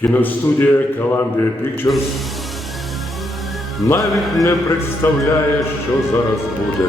Кіностудія Columbia Pictures навіть не представляє, що зараз буде.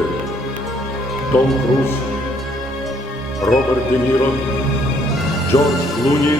Том Круз, Роберт Де Ніро, Джордж Клуні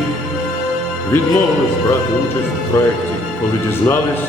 відмовились брати участь в проєкті, коли дізнались,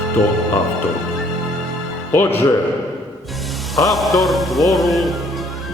хто автор. Отже, автор твору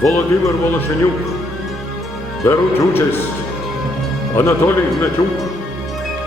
Володимир Волошенюк беруть участь Анатолій Гнатюк,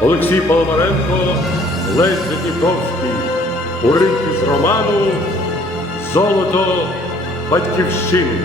Олексій Паламаренко, Лесь Дніпровський, уривки з роману Золото Батьківщини.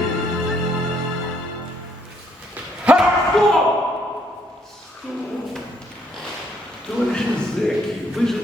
Товариші зеки, ви ж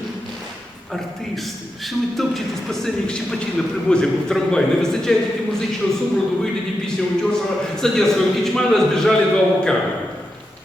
артисти. Що ви топчетесь по сцені, як щепачі на привозі в трамвай? Не вистачає тільки музичного супроводу вигляді пісні Утьосова з Кічмана збіжали два вулкани.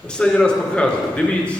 Останній раз показую. Дивіться.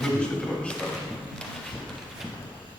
Вибачте, товариш так.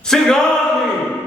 Цыганы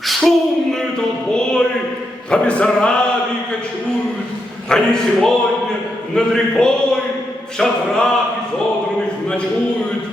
шумной толпой по Бессарабии кочуют. Они сегодня над рекой в шатрах изодранных ночуют,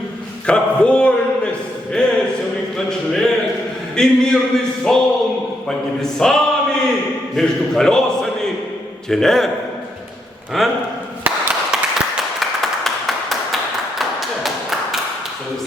как вольность, веселых ночлег и мирный сон под небесами между колесами телег. А?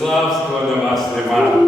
Станиславського на вас нема.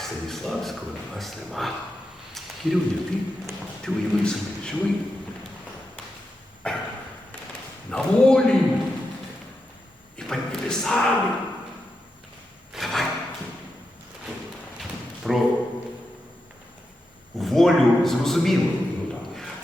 Станіславського на вас нема. Кирюня, ти, ти уяви собі, ви на волі і під небесами. Давай. Про волю зрозуміло. Ну.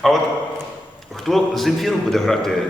А от хто Земфіру буде грати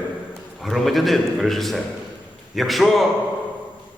громадянин, режисер? Якщо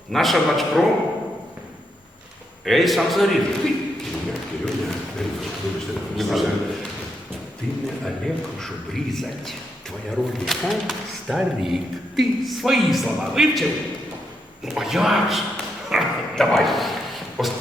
наша сам зарів. Кирюня, Кирюня, вибачте, вибачте. Ти не Олег, щоб різать. Твоя роль яка старик. Ти свої слова вивчив? Ну, а як ж? Давай. Ос-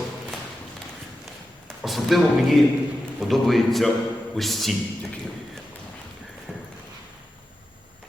Особливо мені подобаються ось ці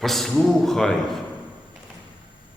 Послухай,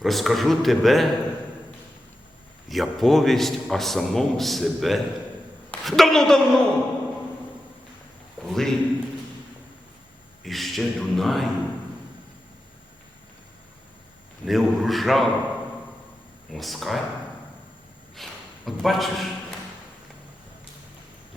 розкажу тебе, я повість о самому себе. Давно-давно, коли іще Дунаю не угрожав Москаль. От бачиш,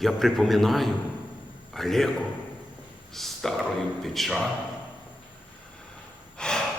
я припоминаю Олеко старою печаль.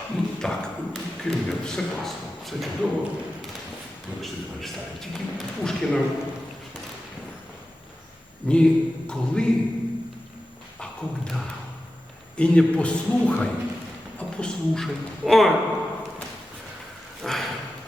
Ну так, Кирюня, все класно, все чудово. Вибачте, старий. Тільки Пушкіна не коли, а когда. І не послухай, а послушай. Ой.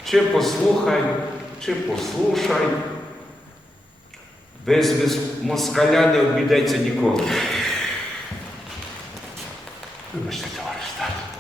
Чи послухай, чи послушай. Без, без москаля не обійдеться ніколи. Вибачте, товариш старий.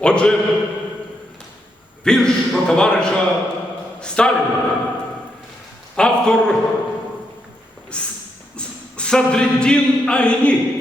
Отже, вірш про товариша Сталіна. Автор С- С- Айні.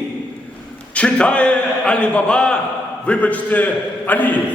Читає Алібаба, вибачте, Алієв.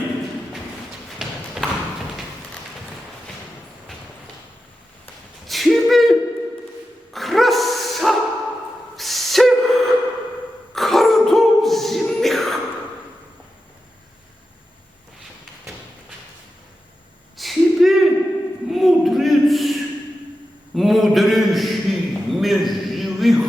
живых,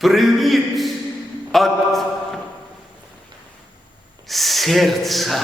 привет от сердца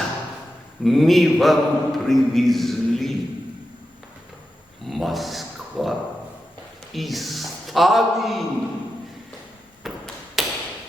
мы вам привезли. Москва и Сталин,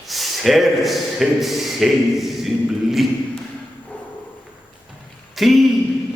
сердце всей земли. Ты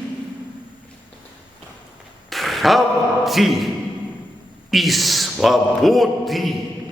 правды И свободы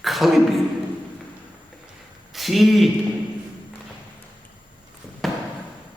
колыбель. Ти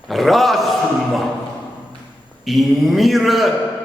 разума и мира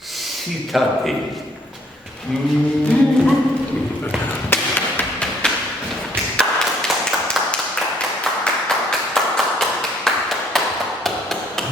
цитадель.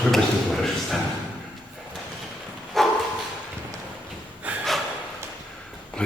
Вибачте,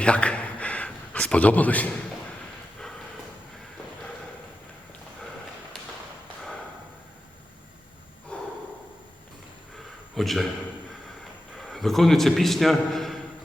як? Сподобалось? Отже, виконується пісня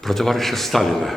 про товариша Сталіна.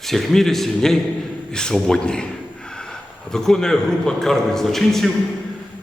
Всіх мірі сильній і свободній. Виконує група карних злочинців,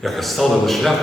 яка стала на шлях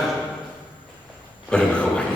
перевиховання.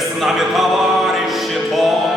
Ведь с нами товарищи то,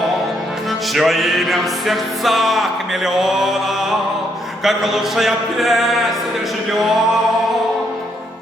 Чье имя в сердцах миллионов, Как лучшая песня живет.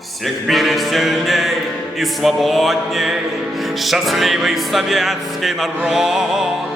Всех в мире сильней и свободней, Счастливый советский народ,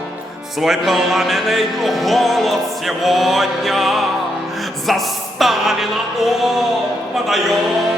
Свой пламенный голос сегодня За Сталина он подает.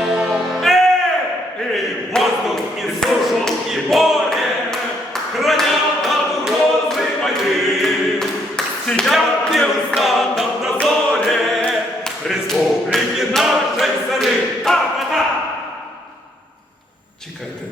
Чекайте.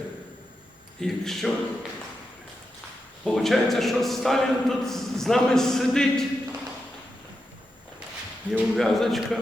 Якщо виходить, що Сталін тут з нами сидить, неув'язочка.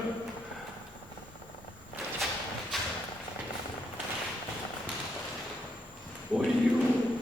Ой-ой.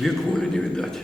Век волі не видать.